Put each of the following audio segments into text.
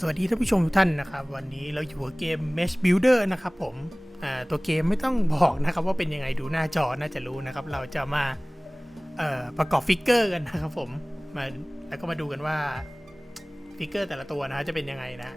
สวัสดีท่านผู้ชมทุกท่านนะครับ วันนี้เราอยู่กับเกม Mesh Builder นะครับผมตัวเกมไม่ต้องบอกนะครับว่าเป็นยังไงดูหน้าจอน่าจะรู้นะครับ เราจะมาประกอบฟิกเกอร์กันนะครับผมมาแล้วก็มาดูกันว่าฟิกเกอร์แต่ละตัวนะจะเป็นยังไงนะ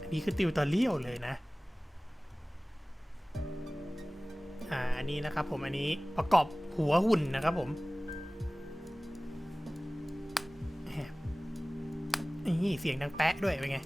อันนี้คือติวตอเรียลเลยนะอ่าอันนี้นะครับผมอันนี้ประกอบหัวหุ่นนะครับผม นี่เสียงดังแป๊ะด้วยเป็นไง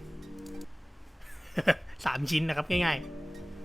สามชิ้นนะครับง่าย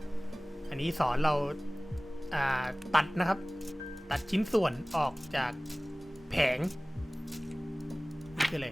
ๆ อันนี้สอนเราอ่าตัดนะครับ ตัดชิ้นส่วนออกจากแผงนี่คืออะไร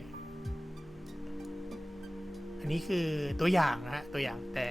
อันนี้คือตัวอย่างนะฮะตัวอย่างแต่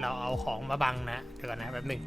เราเอาของมาบังนะเดี๋ยวก่อนนะแบบหนึ่ง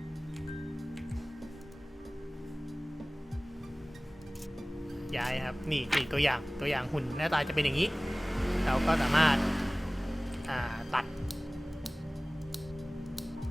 ย้ายครับนี่นี่ตัวอย่างตัวอย่างหุ่นหน้าตาจะเป็นอย่างนี้ เราก็สามารถาตัด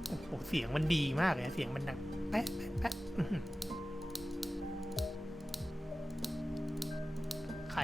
โอ้โหเสียงมันดีมากเลยเสียงมันดังแป๊ะแป๊ะใคร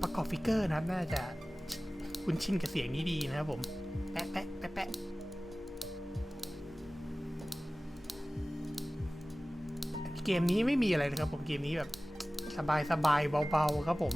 ประกอบฟิกเกอร์นะครับ น่าจะคุ้นชินกับเสียงนี้ดีนะครับผม แป๊ะแป๊ะแป๊ะแป๊ะเกมนี้ไม่มีอะไรเลยครับผมเกมนี้แบบ สบายสบายเบาๆครับผม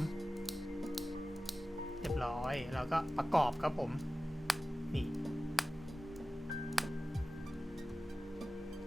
เรียบร้อยแล้วก็ประกอบครับผม นี่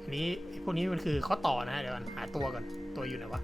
อันนี้พวกนี้มันคือข้อต่อนะเดี๋ยวก่อนหาตัวก่อน ตัวอยู่ไหนวะ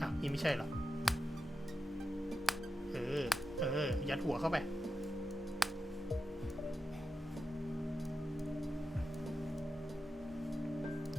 อ้าวนี่ไม่ใช่หรอ เออ เออ ยัดหัวเข้าไป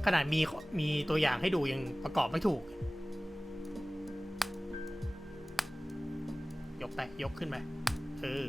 ขนาดมีมีตัวอย่างให้ดูยังประกอบไม่ถูก ยกไปยกขึ้นไปเออ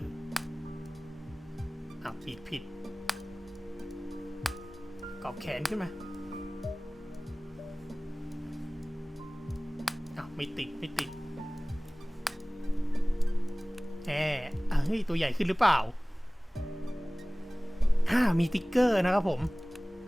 อ้าวผิดผิด กรอบแขนขึ้นมาอ้าวไม่ติดไม่ติดแหมอะเฮ้ยตัวใหญ่ขึ้นหรือเปล่าฮ่ามีติ๊กเกอร์นะครับผม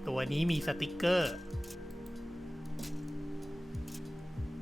ตัวนี้มีสติกเกอร์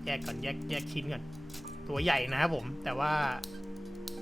แยกก่อนแยกแยกชิ้นก่อน ตัวใหญ่นะครับผม แต่ว่า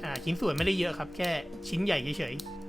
อ่าชิ้นส่วนไม่ได้เยอะครับ แค่ชิ้นใหญ่เฉยๆ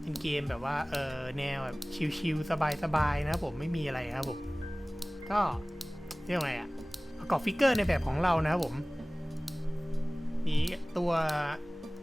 เป็นเกมแบบว่าเออแนวแบบชิลๆสบายๆนะครับผมไม่มีอะไรครับผมก็เรียกว่าไงอะประกอบฟิกเกอร์ในแบบของเรานะครับผมมีตัว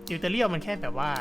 ติวเตอรียลมันแค่แบบว่า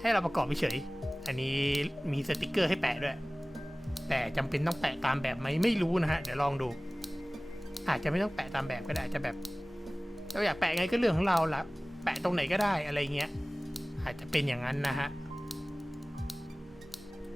ให้เราประกอบเฉยอันนี้มีสติกเกอร์ให้แปะด้วย แต่จำเป็นต้องแปะตามแบบไหมไม่รู้นะฮะ เดี๋ยวลองดู อาจจะไม่ต้องแปะตามแบบก็ได้อาจจะแบบเราอยากแปะไงก็เรื่องของเราละแปะตรงไหนก็ได้อะไรเงี้ย อาจจะเป็นอย่างนั้นนะฮะ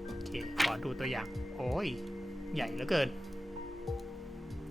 โอเคขอดูตัวอย่าง โอ้ย ใหญ่เหลือเกิน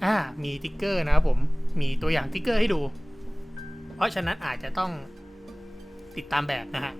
อ่ามีติ๊กเกอร์นะครับผมมีตัวอย่างติ๊กเกอร์ให้ดู เพราะฉะนั้นอาจจะต้องติดตามแบบนะฮะ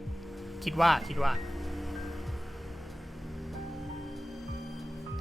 คิดว่าคิดว่า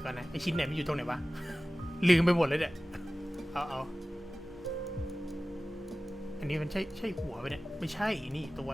ก่อนนะไอชิ้นไหนมันอยู่ตรงไหนวะลืมไปหมดเลยเนี่ย เอาเอาอันนี้มันใช่ใช่หัวไปเนี่ย ไม่ใช่นี่ตัว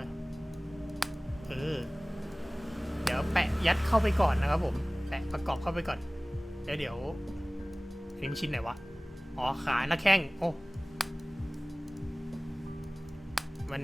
เออ เดี๋ยวแปะยัดเข้าไปก่อนนะครับผม แปะประกอบเข้าไปก่อน เดี๋ยวเดี๋ยวอันนี้มันชิ้นไหนวะ อ๋อขาหน้าแข้ง โอ้ มัน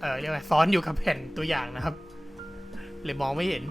เออเรียกว่าซ้อนอยู่กับแผ่นตัวอย่างนะครับ เลยมองไม่เห็น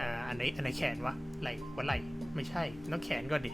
อ่าอันไหนอันไหนแขนวะไหลหัวไหลไม่ใช่ต้องแขนก่อนดิ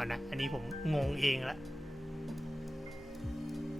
เอานะ อันนี้ผมงงเองละ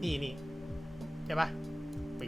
นี่นี่ใช่ปะปิ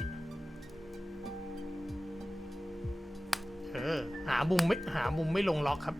เออ หามุมไม่หามุมไม่ลงล็อกครับ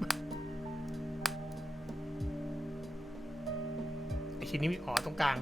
ไอชิ้นนี้มีอ๋อตรงกลาง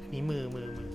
อันนี้มือมือมือ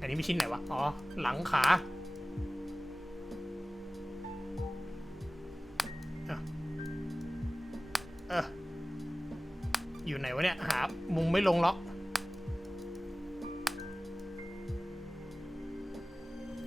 อันนี้ไม่ชิ้นไหนวะ อ๋อ หลังขา เอออยู่ไหนวะเนี่ย หา มุมไม่ลงล็อก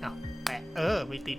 อ้าแปะเออ ไม่ติด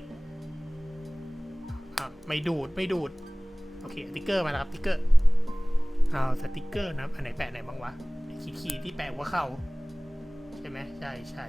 อะไม่ดูด ไม่ดูด โอเคสติ๊กเกอร์มาแล้วครับสติ๊กเกอร์เอาสติ๊กเกอร์นะครับอันไหนแปะไหนบ้างวะขีดขีดๆที่แปะหัว่าเข้าใช่ไหมใช่ใช่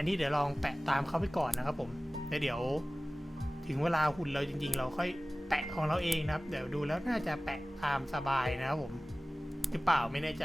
อันนี้เดี๋ยวลองแปะตามเขาไปก่อนนะครับผมแล้วเดี๋ยวถึงเวลาหุ่นเราจริง ๆ เราค่อยแปะของเราเองนะครับ เดี๋ยวดูแล้วน่าจะแปะตามสบายนะครับผมหรือเปล่าไม่แน่ใจ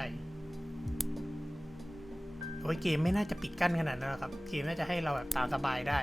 โอ้ยเกมไม่น่าจะปิดกั้นขนาดนั้นครับ เกมน่าจะให้เราแบบตามสบายได้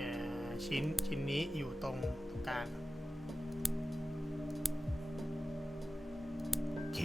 อ่าชิ้นชิ้นนี้อยู่ตรงตรงกลาง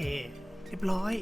เคเรียบร้อย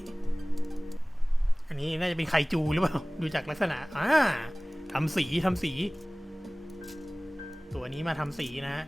อันนี้น่าจะเป็นไคจูหรือเปล่า ดูจากลักษณะอ่าทำสีทำสี ตัวนี้มาทำสีนะฮะ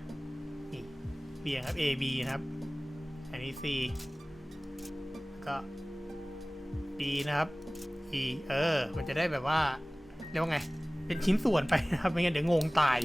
นี่เรียงครับ A B นะครับ อันนี้ C ก็ D นะครับ E เออ มันจะได้แบบว่าเรียกว่าไง เป็นชิ้นส่วนไปนะครับ ไม่งั้นเดี๋ยวงงตาย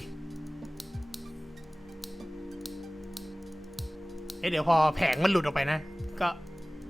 เอ๊ะเดี๋ยวพอแผงมันหลุดออกไปนะ ก็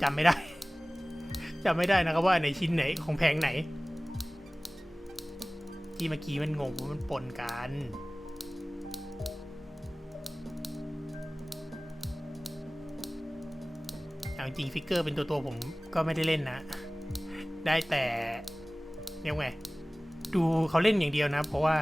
จำไม่ได้ จำไม่ได้นะครับว่าในชิ้นไหนของแผงไหน ที่เมื่อกี้มันงงเพราะมันปนกันเอาจริงฟิกเกอร์เป็นตัวตัวผมก็ไม่ได้เล่นนะ ได้แต่เรียกว่าไงดูเขาเล่นอย่างเดียวนะ เพราะว่า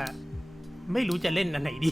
ไม่รู้จะเล่นอันไหนดี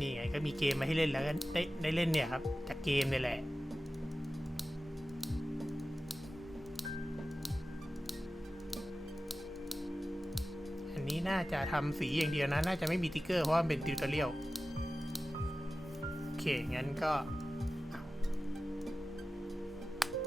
นี่ไงก็มีเกมมาให้เล่นแล้วก็ได้ได้เล่นเนี่ยครับ จากเกมเนี่ยแหละ อันนี้น่าจะทำสีอย่างเดียวนะ น่าจะไม่มีติ๊กเกอร์เพราะว่าเป็นติวตอเรียลโอเค งั้นก็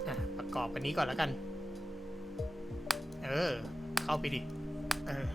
อะประกอบอันนี้ก่อนแล้วกัน เออ เข้าไปดิ เออ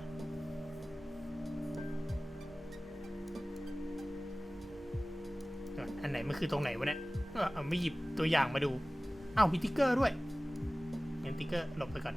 คือตรงไหนวะเนี่ยเออเอาไม่หยิบตัวอย่างมาดูเอ้ามีติ๊กเกอร์ด้วยงั้นติ๊กเกอร์หลบไปก่อน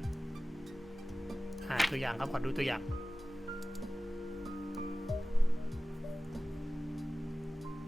อ่าตัวอย่างครับขอดูตัวอย่าง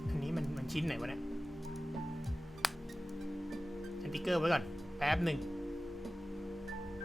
อันนี้มันมันชิ้นไหนวะเนี่ยอันติ๊กเกอร์ไว้ก่อน แป๊บหนึ่ง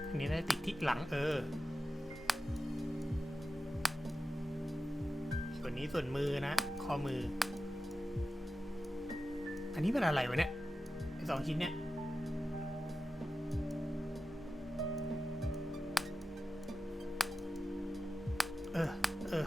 อันนี้น่าจะติดที่หลังเออ ส่วนนี้ส่วนมือนะ ข้อมือ อันนี้เป็นอะไรวะเนี่ยสองชิ้นเนี่ยเออเออ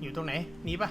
อยู่ตรงไหน นี้ปะ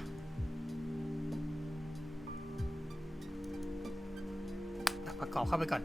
ประกอบเข้าไปก่อน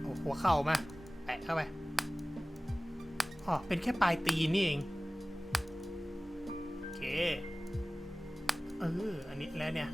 โอ้หัวเข่ามา แปะเข้าไปอ๋อเป็นแค่ปลายตีนนี่เอง เคเออ อันนี้แล้วเนี่ย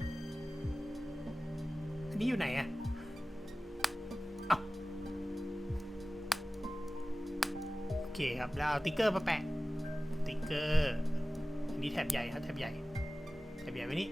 อันนี้อยู่ไหนอะเอาโอเคครับแล้วเอาติ๊กเกอร์มาแปะ ติ๊กเกอร์ อันนี้แถบใหญ่ครับแถบใหญ่ แถบใหญ่ไว้นี่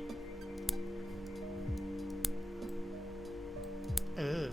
เออ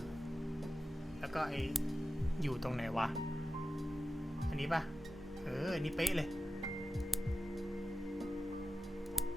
แล้วก็ไออยู่ตรงไหนวะ อันนี้ปะเออ อันนี้เป๊ะเลย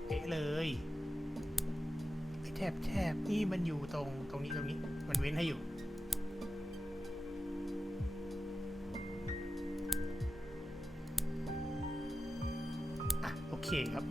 เป๊ะเลยไอแถบแถบนี่มันอยู่ตรงตรงนี้ตรงนี้ มันเว้นให้อยู่อะโอเคครับ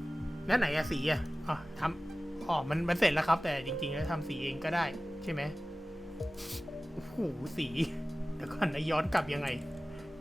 แล้วไหนอะสีอะอ๋อทำอ๋อมันมันเสร็จแล้วครับ แต่จริง ๆ แล้วทำสีเองก็ได้ ใช่ไหมโอ้โหสีเดี๋ยวก่อนนะย้อนกลับยังไง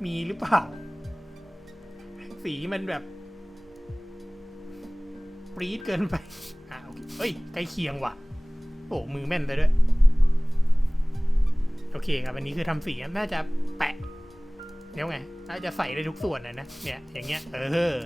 มีหรือเปล่า สีมันแบบ ปรี๊ดเกินไปอะโอเคเอ้ยใกล้เคียงว่ะ โอ้มือแม่นไปด้วย โอเคครับอันนี้คือทำสีน่าจะแปะเดี๋ยวไงน่าจะใส่ได้ทุกส่วนนะนะ เนี่ย อย่างเงี้ย เออ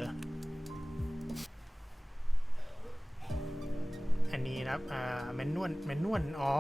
อันนี้นะครับอ่าแมนนวลแมนนวลอ๋อ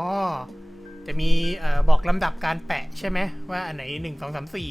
จะมีเอ่อบอกลำดับการแปะใช่ไหมว่าอันไหนหนึ่งสองสามสี่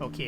โอเค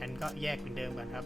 งั้นก็แยกเหมือนเดิมกันครับ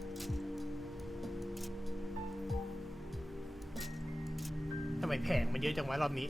ำไมแผงมันเยอะจังวะรอบนี้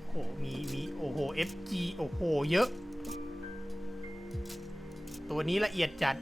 โอ้โห มีมีโอ้โห FG โอ้โห เยอะ ตัวนี้ละเอียดจัด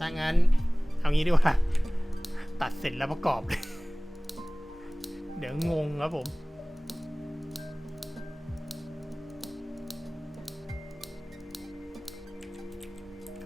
ถ้างั้น เอางี้ดีกว่า ตัดเสร็จแล้วประกอบเลย เดี๋ยวงงครับผม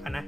อันนะ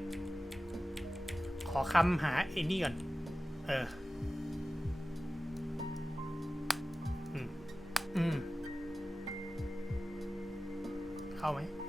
ขอคำหาไอ้นี่ก่อน เออ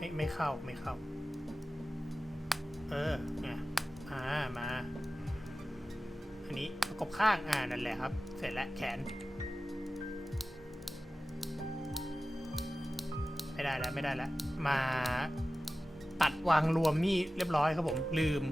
ไม่ไม่เข้าไม่เข้า เออนี่ยอ่ามา อันนี้ประกบข้างอ่านั่นแหละครับ เสร็จแล้วแขน ไม่ได้แล้วไม่ได้แล้ว มาตัดวางรวมนี่เรียบร้อยครับผม ลืม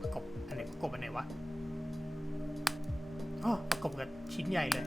ประกบอันไหนประกบอันไหนวะอ๋อประกบกับชิ้นใหญ่เลย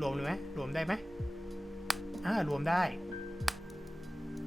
รวมเลยไหมรวมได้ไหม อ่ารวมได้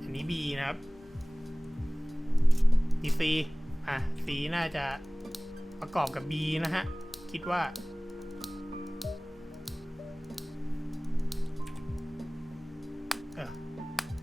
อันนี้ B นะครับดีซีอะ C น่าจะประกอบกับ B นะฮะ คิดว่า เออ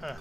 เออ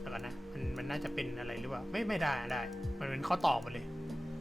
แล้วก่อนนะ มัน มันน่าจะเป็นอะไรหรือเปล่า ไม่ ไม่ได้ ได้ มันเป็นข้อต่อหมดเลย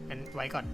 งั้นไว้ก่อน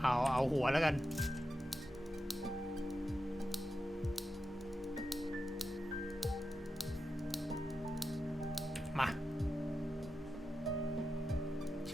เอา เอาหัวแล้วกัน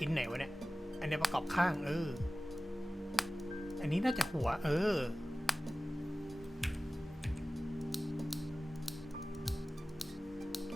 ชิ้นไหนวะเนี่ย อันนี้ประกอบข้าง เออ อันนี้น่าจะหัว เออ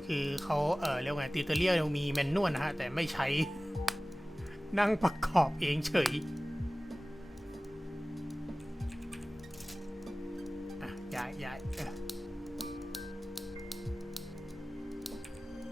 คือเขาเออเรียกว่าไงติวเตอรี่มีแมนนวลนะฮะ แต่ไม่ใช้ นั่งประกอบเองเฉยอะย้ายย้าย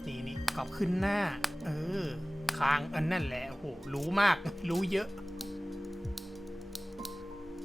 นี่นี่ประกอบขึ้นหน้า คางอันนั่นแหละโหรู้มาก รู้เยอะ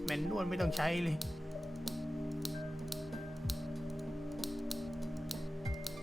แมนนวลไม่ต้องใช้เลย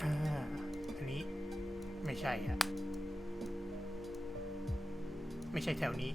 อาอันนี้ไม่ใช่ฮะไม่ใช่แถวนี้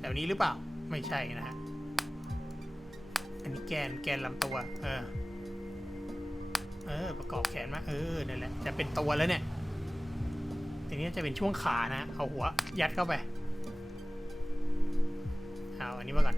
แถวนี้หรือเปล่า ไม่ใช่นะฮะอันนี้แกนแกนลำตัว เออ เออ ประกอบแขนมา เออ นั่นแหละ จะเป็นตัวแล้วเนี่ย ทีนี้จะเป็นช่วงขานะ เอาหัวยัดเข้าไป เอาอันนี้มาก่อน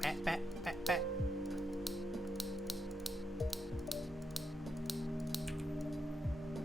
แปะแปะแปะแปะ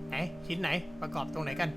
ไหน ชิ้นไหนประกอบตรงไหนกัน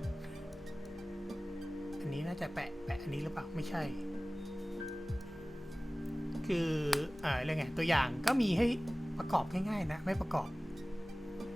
อันนี้น่าจะแปะ แปะอันนี้หรือเปล่า ไม่ใช่ คือ อ่าเรื่องไงตัวอย่างก็มีให้ประกอบง่ายๆนะ ไม่ประกอบ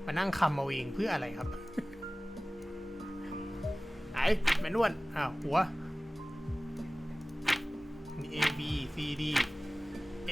มานั่งคำเอาเองเพื่ออะไรครับ ไหนแมนนวลอ้าวหัว มี A B C D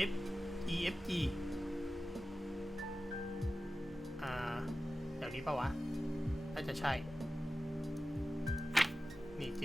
F E F G อ่าเดี๋ยวนี้ปะวะ น่าจะใช่ นี่ J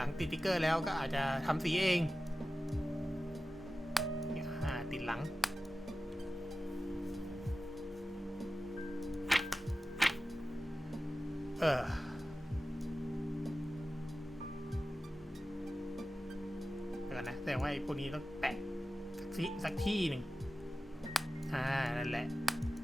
หลังติดติ๊กเกอร์แล้วก็อาจจะทำสีเองอ่าติดหลัง เออเดี๋ยวก่อนนะแต่ว่าไอ้พวกนี้ต้องแปะสักที่สักที่หนึ่งอ่า นั่นแหละ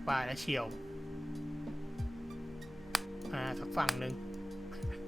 ว่าแล้วเชียว อ่า สักฝั่งหนึ่ง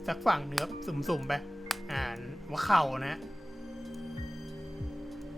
สักฝั่งเนื้อสุ่มๆไป อ่าว่าเข่านะ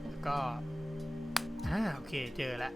แล้วก็อ่าโอเคเจอแล้ว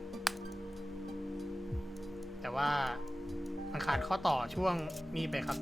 แต่ว่ามันขาดข้อต่อช่วงนี้ไปครับ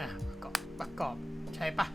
อะประกอบประกอบใช่ปะ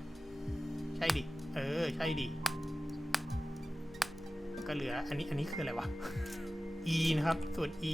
ใช่ดิ เออ ใช่ดิ ก็เหลืออันนี้อันนี้คืออะไรวะ e นะครับ ส่วน e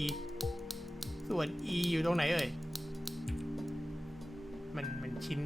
ส่วน e อยู่ตรงไหนเอ่ย มันมันชิ้น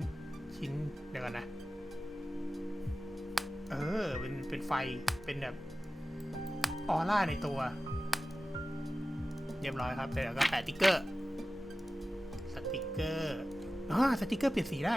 ชิ้นเดี๋ยวก่อนนะ เออเป็นเป็นไฟเป็นแบบออร่าในตัวเรียบร้อยครับเดี๋ยวก็แปะติ๊กเกอร์ สติ๊กเกอร์อ่าสติ๊กเกอร์เปลี่ยนสีได้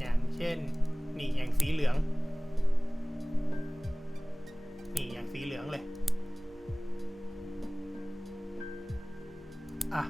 อย่างเช่น นี่อย่างสีเหลือง นี่อย่างสีเหลืองเลย อะ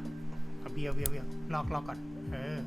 เอาเบียวเบียวเบียวลอกลอกก่อน เออ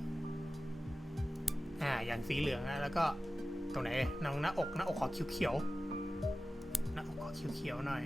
อ่า อย่างสีเหลืองนะแล้วก็ตรงไหนน้องหน้าอกหน้าอกขอเขียวๆหน้าอกขอเขียวๆหน่อย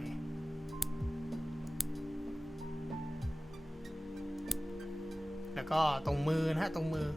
แล้วก็ตรงมือนะฮะตรงมือ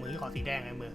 มือขอสีแดงไงมือ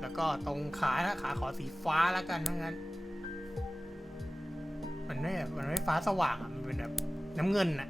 แล้วก็ตรงขานะขาขอสีฟ้าแล้วกันทั้งนั้นมัน ไม่มันไม่ฟ้าสว่างอะ มันเป็นแบบน้ำเงินอะ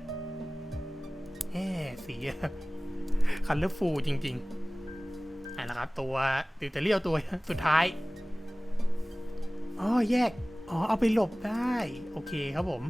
แฮ่สีคันเลอร์ฟูจริงๆอะนะครับ ตัวติวเตอรี่ยวตัวสุดท้าย อ๋อ แยก อ๋อ เอาไปหลบได้ โอเคครับผม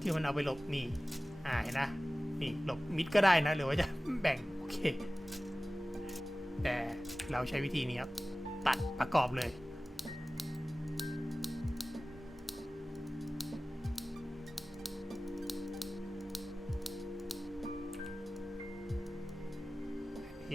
ที่มันเอาไปหลบนี่ อ่าเห็นนะ นี่หลบมิดก็ได้นะ หรือว่าจะแบ่ง โอเค แต่เราใช้วิธีนี้ครับ ตัดประกอบเลย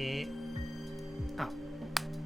นี้อ้าว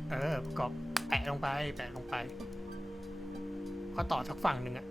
เออประกอบแปะลงไป แปะลงไป ก็ต่อสักฝั่งหนึ่งอะ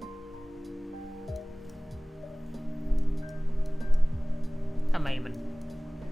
ทำไมมัน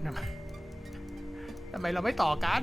ทำไมทำไมเราไม่ต่อกัน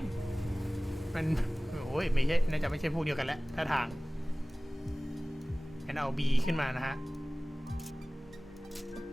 มันโอ้ยไม่ใช่น่าจะไม่ใช่พวกเดียวกันแล้วถ้าทางงั้นเอา B ขึ้นมานะฮะ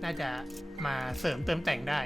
น่าจะมาเสริมเติมแต่งได้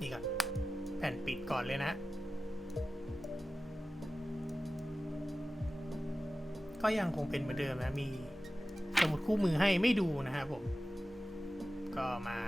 นี่ก่อนแผ่นปิดก่อนเลยนะ ก็ยังคงเป็นเหมือนเดิมนะ มีสมุดคู่มือให้ไม่ดูนะครับผม ก็มา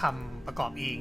คำประกอบเอง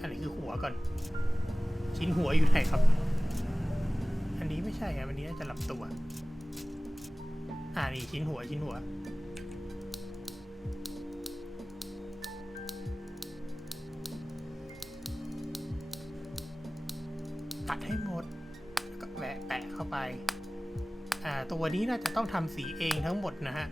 อันนี้คือหัวก่อน ชิ้นหัวอยู่ไหนครับ อันนี้ไม่ใช่ครับอันนี้น่าจะลำตัว อ่านี่ชิ้นหัวชิ้นหัว ไปตัวนี้น่าจะต้องทำสีเองทั้งหมดนะฮะ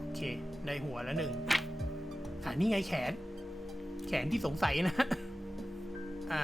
โอเค ได้หัวแล้วหนึ่งอ่านี่ไงแขน แขนที่สงสัยนะ อ่า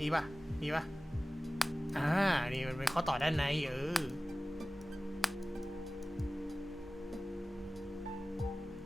มีปะมีปะอ่า นี่มันเป็นข้อต่อด้านในเออ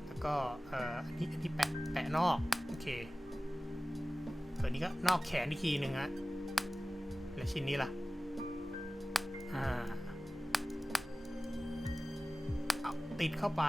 แล้วก็ เอ่อ อันนี้อันนี้แปะ แปะนอก โอเคตัวนี้ก็นอกแขนอีกทีหนึ่งฮะ แล้วชิ้นนี้ล่ะ อ่าเอาติดเข้าไป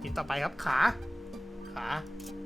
ชิ้นต่อไปครับขา ขา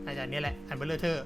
น่าจะอันนี้แหละ อันเบลเลอร์เทอร์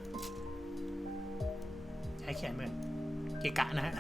ใช้แขนเหมือนเกะกะนะฮะ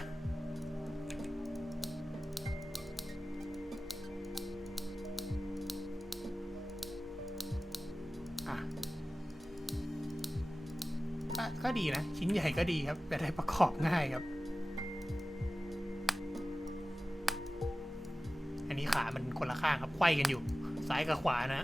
อะก็ก็ดีนะ ชิ้นใหญ่ก็ดีครับแต่ได้ประกอบง่ายครับ คนละข้างครับไขว้กันอยู่ ซ้ายกับขวานะ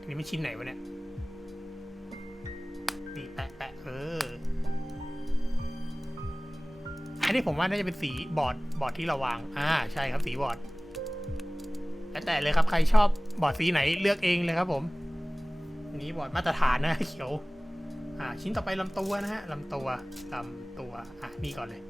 อันนี้ไม่ชิ้นไหนวะเนี่ยนี่แปะแปะเออ อันนี้ผมว่าน่าจะเป็นสีบอร์ดบอร์ดที่เราวาง อ่า ใช่ครับสีบอร์ดแล้วแต่เลยครับ ใครชอบบอร์ดสีไหนเลือกเองเลยครับผมนนี้บอร์ดมาตรฐานนะเขียว อ่า ชิ้นต่อไปลำตัวนะฮะลำตัวลำตัว อะนี่ก่อนเลย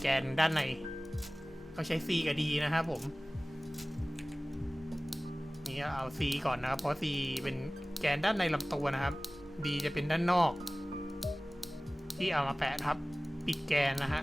แกนด้านใน เขาใช้ C กับ D นะครับผม นี่เอา C ก่อนนะครับ เพราะ C เป็นแกนด้านในลำตัวนะครับ D จะเป็นด้านนอก ที่เอามาแปะทับปิดแกนนะฮะ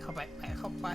เข้าไปแปะเข้าไป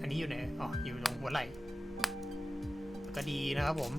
อันนี้อยู่ไหน อ๋อ อยู่ตรงหัวไหล่ก็ดีนะครับผม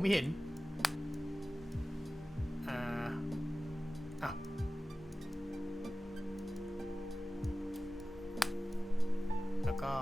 อยู่เดี๋ยวมองไม่เห็น อ่าอ้าวแล้วก็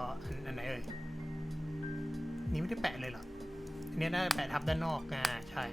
อันไหนเอ่ยนนี่ไม่ได้แปะเลยเหรอ อันนี้น่าจะแปะทับด้านนอก อ่า ใช่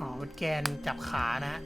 อ๋อเป็นแกนจับขานะฮะ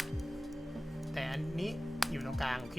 แต่อันนี้อยู่ตรงกลาง โอเค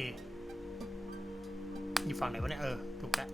อยู่ฝั่งไหนวะเนี่ย เออ ถูกแล้ว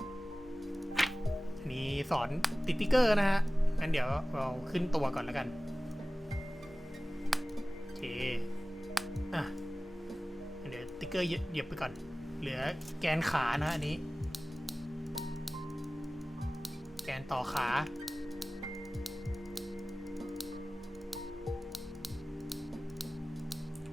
อันนี้สอนติดติ๊กเกอร์นะฮะงั้นเดี๋ยวเราขึ้นตัวก่อนแล้วกันโอเคอะเดี๋ยวติ๊กเกอร์เหยียบไปก่อน เหลือแกนขานะอันนี้ แกนต่อขา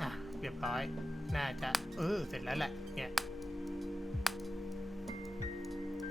อะเรียบร้อย น่าจะ เออ เสร็จแล้วแหละ เนี่ย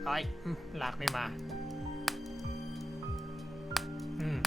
ร้อยอืมลากไม่มาอืม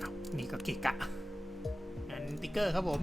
อ้าวนี่ก็เกะกะงั้นติ๊กเกอร์ครับผม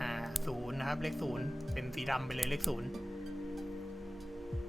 อ่าศูนย์นะครับ เลขศูนย์เป็นสีดำไปเลยเลขศูนย์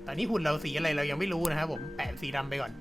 ตอนนี้หุ่นเราสีอะไรเรายังไม่รู้นะครับผมแปะสีดำไปก่อน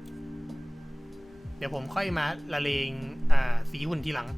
เดี๋ยวผมค่อยมาละเลงอ่าสีหุ่นทีหลัง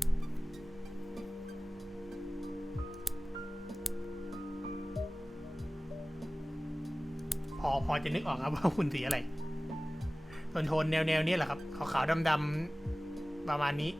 พอพอจะนึกออกครับว่าหุ่นสีอะไรโทนโทนแนวแนวนี้แหละครับขาวๆดำๆประมาณนี้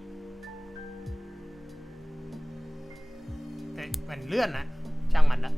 เอ้ยมันเลื่อนนะช่างมันละ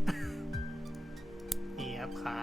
นี่ครับขา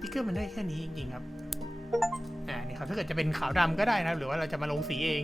ติ๊กเกอร์มันได้แค่นี้จริงๆครับอ่านี่ครับถ้าเกิดจะเป็นขาวดำก็ได้นะหรือว่าเราจะมาลงสีเอง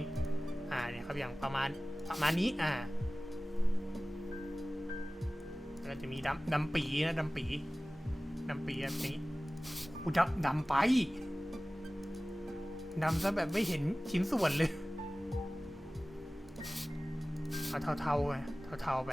อ่าเนี่ยครับอย่างประมาณประมาณนี้อ่า จะมีดำดำปีนะดำปีดำปีแบบนี้อุยดำดำไปดำซะแบบไม่เห็นชิ้นส่วนเลยเอาเทาๆไปเทาๆไป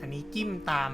อันนี้จิ้มตาม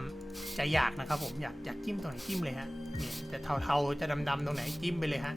ใจอยากนะครับผมอยากอยากจิ้มตรงไหนจิ้มเลยฮะเนี่ยจะเทาๆจะดำๆตรงไหนจิ้มไปเลยฮะ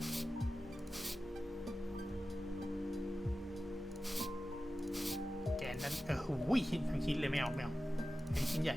ออหูยทั้งชิ้นเลยไม่เอาไม่เอาเป็นชิ้นใหญ่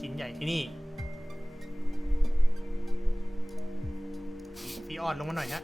ชิ้นใหญ่ที่นี่สีอ่อนลงมาหน่อยฮะ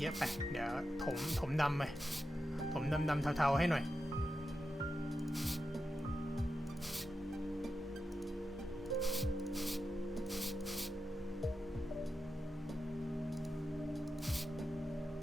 เยอะไป เดี๋ยวถมถมดำไปถมดำดำเทาๆให้หน่อย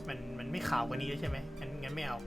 มันมันไม่ขาวกว่านี้ใช่ไหมงั้นงั้นไม่เอา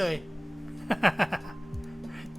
เลย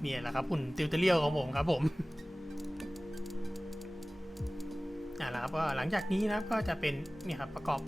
เนี่ยแหละครับหุ่นติวเตเลียวของผมครับผมอ่าแล้วครับก็หลังจากนี้นะครับก็จะเป็นเนี่ยครับประกอบ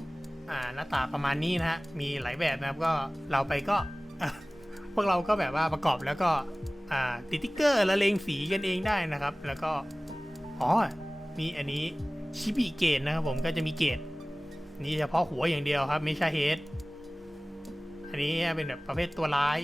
อ่าหน้าตาประมาณนี้นะฮะมีหลายแบบนะครับก็เราไปก็พวกเราก็แบบว่าประกอบแล้วก็อ่าติดติ๊กเกอร์ละเลงสีกันเองได้นะครับ แล้วก็อ๋อมีอันนี้ชิบิเกตนะครับผมก็จะมีเกตนี่เฉพาะหัวอย่างเดียวครับไม่ใช่เฮด อันนี้เป็นแบบประเภทตัวร้าย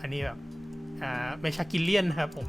อันนี้แบบอ่าไม่ใช่กิเลียนครับผม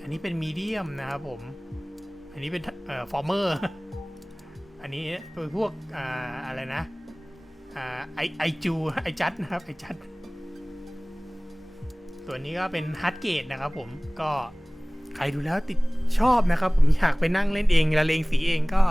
อันนี้เป็นมีเดียมนะครับผม อันนี้เป็นเอ่อฟอร์เมอร์ อันนี้เป็นพวกอ่าอะไรนะอ่าไอไอจูไอจัดนะครับไอจัด ตัวนี้ก็เป็นฮาร์ดเกตนะครับผมก็ใครดูแล้วติดชอบนะครับ ผมอยากไปนั่งเล่นเองละเลงสีเองก็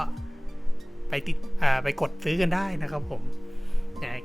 ไปติดอ่าไปกดซื้อกันได้นะครับผม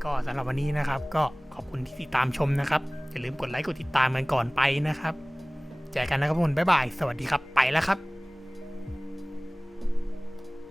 ก็สำหรับวันนี้นะครับ ก็ขอบคุณที่ติดตามชมนะครับ อย่าลืมกดไลค์กดติดตามกันก่อนไปนะครับ เจอกันนะครับทุกคนบ๊ายบาย สวัสดีครับไปแล้วครับ